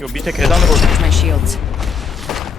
요 밑에 계단으로 My shields.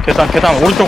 계단 계단 오른쪽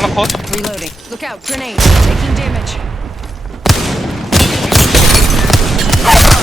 하나 컷. Reloading. Look out, grenade. Taking damage.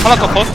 하나 더 컷.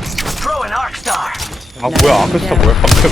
Throw an arc star. 아 뭐야 아크스타 뭐야 방금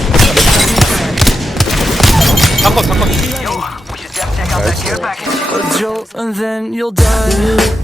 다 컷, 다 컷. Yo, we should def check out that care package. A jolt and then you'll die.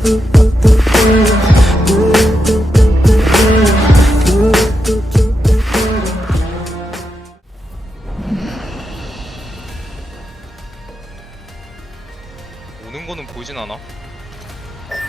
보이진 않아.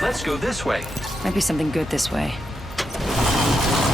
Let's go this way. Might be something good this way.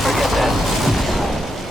Forget that.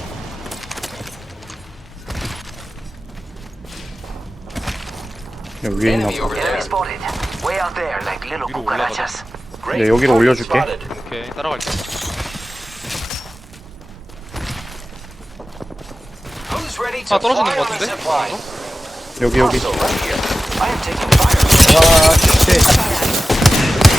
야, 위에 있나 Enemy 봐 over there. spotted. Way out there, like little 위로 cucarachas. Great. 네, 여기로 올려줄게. Spotted. 오케이, 따라갈게. Who's ready to 아, 떨어지는 fly 거 on a 같은데? zip line? 여기 여기 Also right here. I am taking fire. 아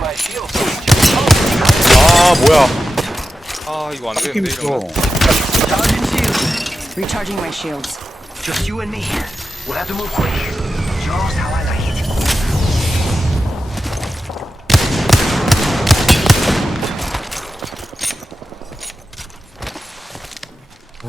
my shield. 아 뭐야 아, 이거 안힘 되는데, 있어 이러면. Charging shield. Recharging my shields. Just you and me. We'll have to move quick. Just how I like it.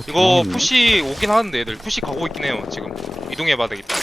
이거 음. 푸시 오긴 하는데, 애들. 푸시 가고 있긴 해요, 지금. 이동해봐야 되겠다.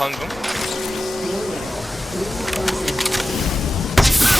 가는 중?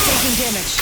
Taking damage.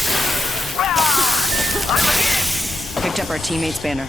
Picked up our teammate's banner.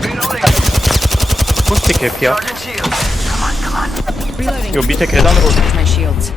Reloading. 포스틱 개피야 Charging shield. Come on, come on. Reloading. 요 밑에 계단으로 My shields.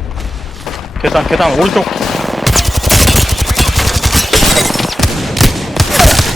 계단 계단 오른쪽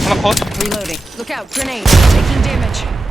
하나 컷. Reloading. Look out, grenade. Taking damage.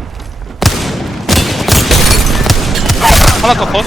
하나 더 컷.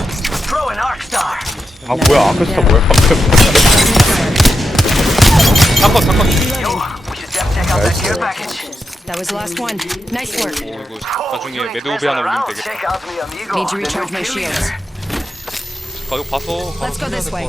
아 뭐야 아크스타 뭐야 다 컷, 다 컷. That was the last one. Nice work. 오, 이거 Oh, 나중에 messing 하나 올리면. 되겠다. Need to recharge my shields. 아, 이거 봐서. Let's go this way.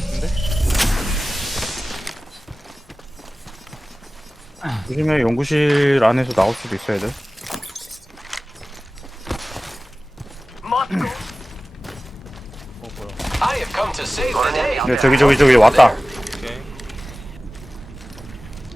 요즘에 연구실 안에서 나올 수도 있어 애들 Must go. 야, 저기 저기 저기 왔다 오케이.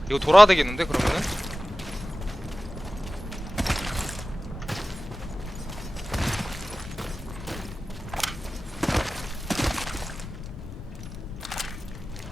이거 돌아야 되겠는데, 그러면은?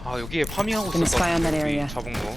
아, 여기에 파밍하고 Gonna spy on that. 우리 잡은 거.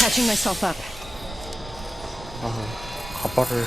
Patching myself up. 가빠를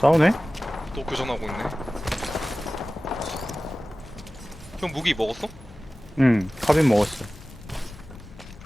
싸우네? 또 교전하고 있네. 형 무기 먹었어? 응 카빈 먹었어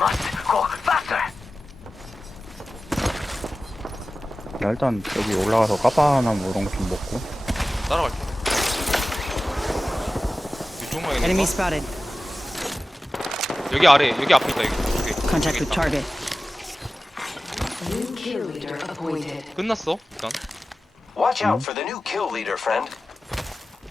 Must go faster. 야, 일단 여기 올라가서 까바나 뭐 이런 거 좀 먹고 따라갈게. 이쪽만 있는 Enemy 거? spotted. 여기 아래, 여기 앞에 있다, 여기. 여기. Contact 여기 with 있다. target. 끝났어, 일단. Watch out for the new kill leader, friend.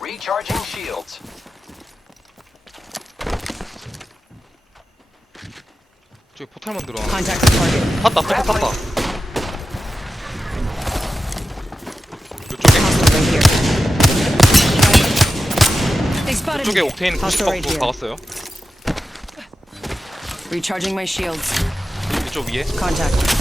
Recharging shields. 저기 포탈 만들어. Contact with target. 탔다, 탔다, 탔다. 이쪽에, Hostile right here. They spotted 이쪽에 me. 옥테인 Hostile right 90% here. 박았어요. Recharging my shields. 이쪽 위에. Contact.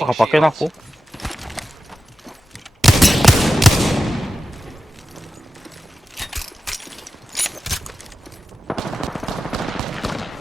아까 밖에 shields. 놨고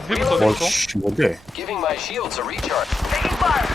힐부터 뭐 힐부터. 씨, 뭔데 Giving my shields a recharge. Taking fire.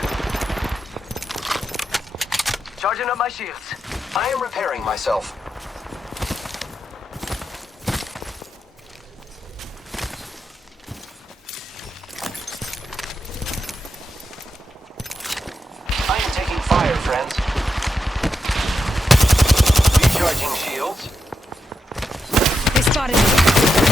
Charging up my shields. I am repairing myself.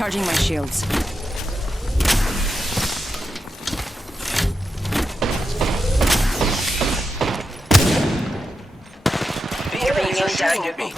Recharging my shields. The enemies are shooting at me.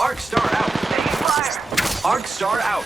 Arc Star out. Arc Star out.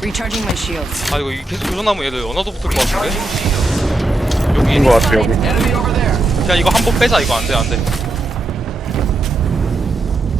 Recharging my shields. 아 이거 이- 계속 조선나무 얘들 연화도 붙을 것 같은데? 여기 것 같아 여기. Enemy over there. 야 이거 한 번 빼자 이거 안돼 안돼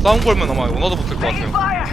싸움 걸면 아마 언어도 붙을 것 Taking 같아요 fire.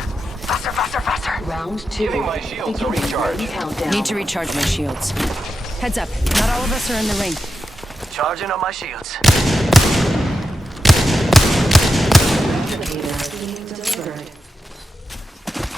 Faster, faster, faster. Round two. Giving my shields a Beginning recharge. ring countdown. Need to recharge my shields. Heads up. Not all of us are in the ring. Charging on my shields. Replicator being delivered.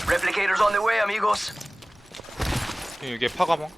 Replicators on the way, amigos. 이게 파가망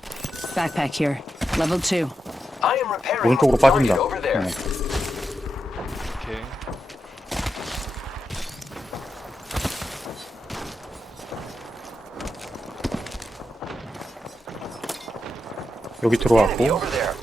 Backpack here. Level 2. I am repairing 오른쪽으로 target 빠진다 over there. 네. 오케이 여기 Enemy 들어왔고 over there.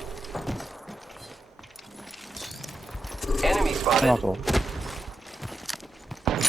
Enemy spotted. 하나 더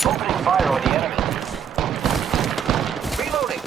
Opening fire on the enemy. Reloading.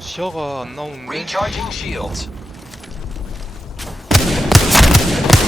시야가 안 나오는데 Recharging shields.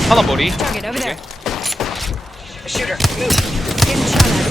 하나 머리 Target over there. 오케이. A shooter. Move. Getting shot at.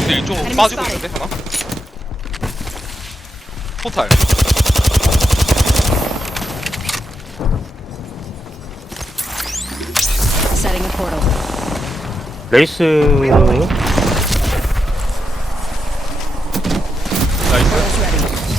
근데 이쪽으로 Enemy 빠지고 spotted. 있는데 하나 포탈 Setting a portal. 레이스 나이스 ready.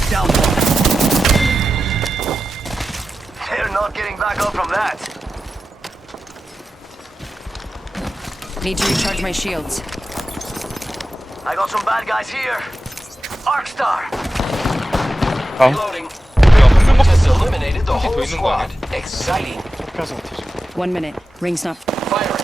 Down They're not getting back up from that. Need to recharge my shields. I got some bad guys here. Arcstar. 다음 Reloading. 내가 한 명밖에 Just 없어 eliminated the whole 더 있는 거 squad. Exciting. One minute. Ring's not. Firing.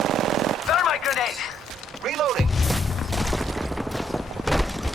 Thermite grenade. Reloading.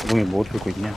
구멍이 뭐 들고 있냐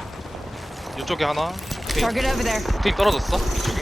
이쪽에 하나 오케이 Target over there. 오케이 떨어졌어 이쪽에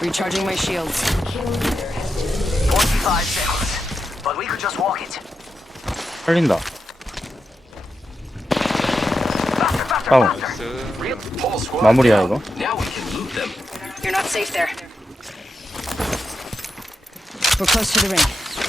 Recharging my shields. 45 seconds. But we could just walk it. 살린다 다운. 마무리야 이거.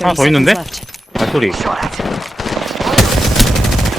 하나 30더 있는데? 발소리 Shot at.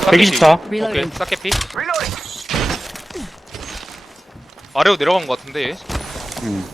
124 오케이 Reloading. 싹개피. 아래로 내려간 것 같은데 얘 음.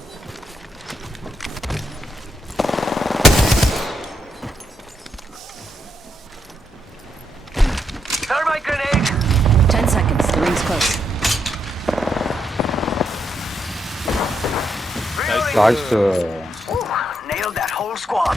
나이스 nailed that whole squad.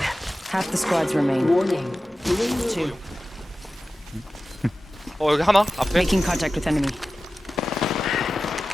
Half the squads remain. Warning. Ring two. 어 여기 하나 앞에 Making contact with enemy.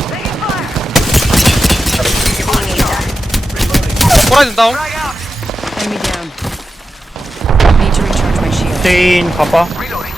Taking fire. 호라이즌 다운 Frag out. Enemy down. Need to recharge my shield. 체인 가빠 Reloading.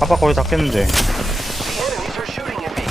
가빠 거의 다 깼는데 The enemies are shooting at me.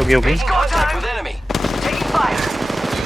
여기 여기 contact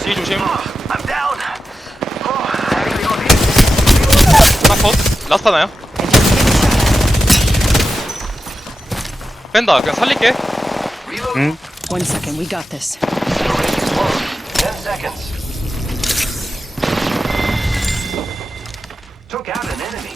뒤 조심 I'm down. Oh, actually got hit. 하나 컷 라스트 하나요? 뺀다 그냥 살릴게 Reloading. 응 One second. We got this. Ten seconds. Took out an enemy.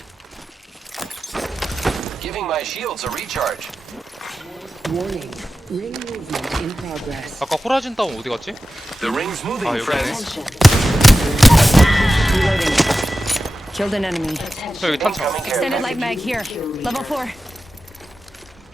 Giving my shields a recharge. Warning. Ring movement in progress. 아까 호라이즌 다운 어디 갔지? The ring's moving, Ah, you're friends. Attention. Reloading. Killed an enemy. 저 여기 탄창 Incoming care Extended light mag here. Level 4.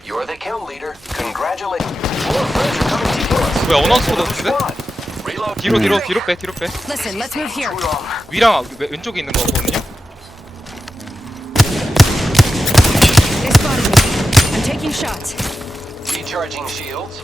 You're the kill leader. Congratulations. More friends are coming to kill us. 뭐야, 어나운서 Another 같은데? squad. Reload. 뒤로 뒤로 뒤로 빼 뒤로 빼 Listen, let's move here. Too long. 위랑 왼- 왼쪽에 있는 거거든요 They spotted me. I'm taking shots. Recharging shields.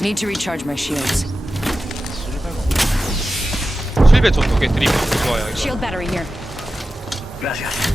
Need to recharge my shields. 실베 저 두 개 드리블 좋아요 이거 Shield battery here. Gracias.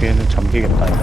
뒤에는 잠기겠다 이거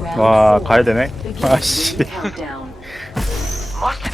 Round 와 four. 가야 되네 Beginning 아씨 ring countdown. Must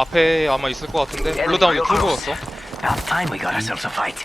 앞에 아마 있을 것 같은데 블루다운이 풀고 갔어 About time we got ourselves a fight.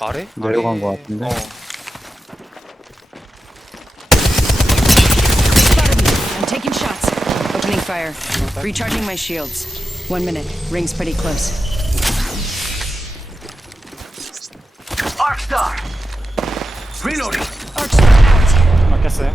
아래? 내려간 아래. 것 같은데? 어. Spotted me. I'm taking shots. Opening fire. Recharging my shields. One minute. Ring's pretty close. Reloading! Arch 깼어요?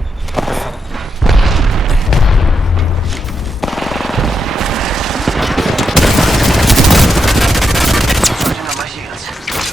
Charging on my shields.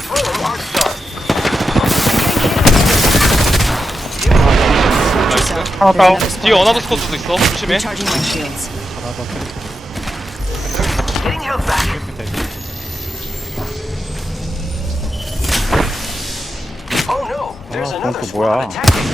Throwing Arcstar! 나이스 하나 There's 다운 another squad 뒤에 어나더. 스쿼드도 있어 조심해 Recharging my shields. There's Ah, another 그건 또 squad 뭐야? attacking!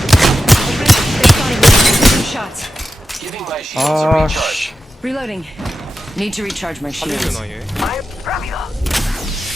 They spotted me. Taking shots. Giving my shields a 아, recharge. 씨. Reloading. Need to recharge my shields. 살리려나 얘 I'm Ramila.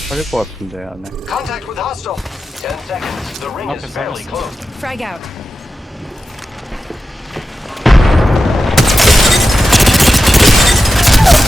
살릴 것 같은데, 안에. Contact with hostile. Ten seconds. The ring is fairly close. Frag out.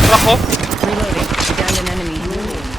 트라커 Reloading. Downed an enemy.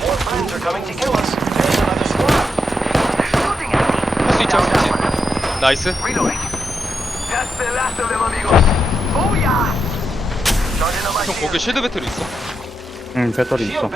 More friends are coming to kill us. There's another squad. 수수 있지 나이스 형. 거기 실드 배터리 있어 응, 배터리 있어.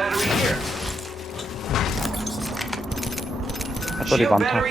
배터리 많다.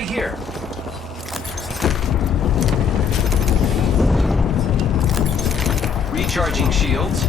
Recharging shields.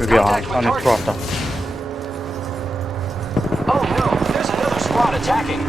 여기 아, 안에 들어왔다. Oh no, there's another squad attacking.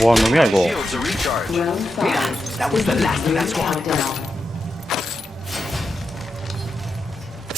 뭐하는 놈이야, 이거? Shields are recharged. Round five. That was the last of that squad. Countdown.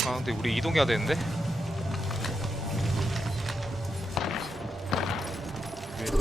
아 근데 우리 이동해야 되는데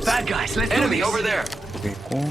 Bad guys, let's Enemy over there. 여기 있고.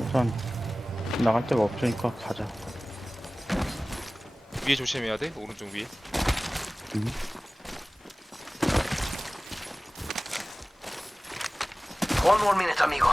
우선, 나갈 데가 없으니까 가자. 위에 조심해야 돼 오른쪽 위에 One more minute, amigo.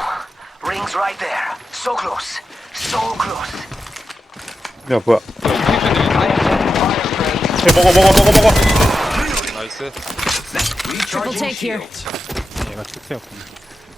Rings right there. So close. So close. 야, 뭐야. 쟤 먹어, 먹어, 먹어, 먹어! 나이스 Triple take here. 얘가 특수였구나.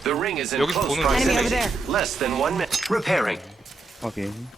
The ring is in 여기서 close 보는 Enemy over proximity. Less than one minute. Repairing. 확인.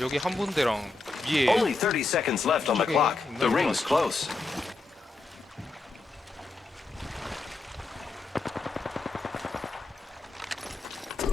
여기 한 분대랑 위에 Only 30 seconds left on the Okay, clock. The no ring's close.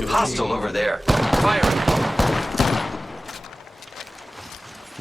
Hostile over there. Firing.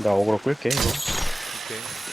나 어그로 끌게, 이거. 오케이.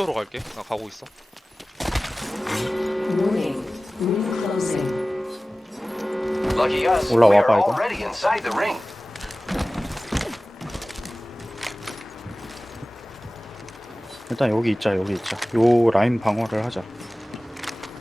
쪽으로 갈게 나 가고 있어. 올라와 봐, 이거. 일단 여기 있자, 여기 있자. 요 라인 방어를 하자.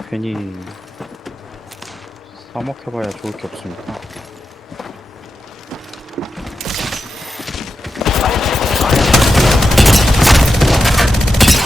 괜히 싸먹혀봐야 좋을 게 없으니까.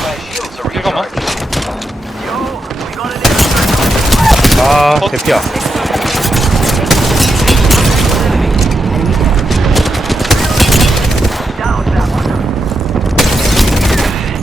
My shields are 잠깐만 recharged. Yo, we got an 아, 어? 대피야.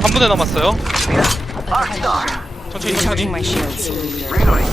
한 분대 남았어요. 천천히 천천히 my shields. Reloading.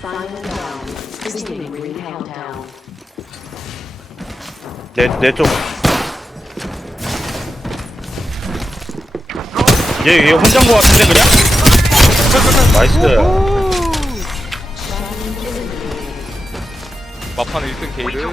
Final round. Beginning ring countdown. 내, 내 쪽. 얘, 얘 혼자인 것 같은데, 그냥? 나이스. 마판 1등 게이드 음.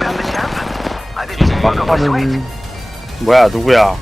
막판은 뭐야 누구야?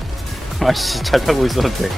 아씨 잘 타고 있었는데.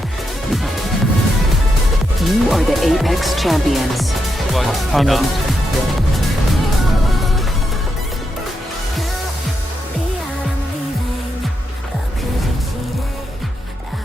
마판은 아.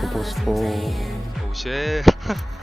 보고 싶어 오쉣.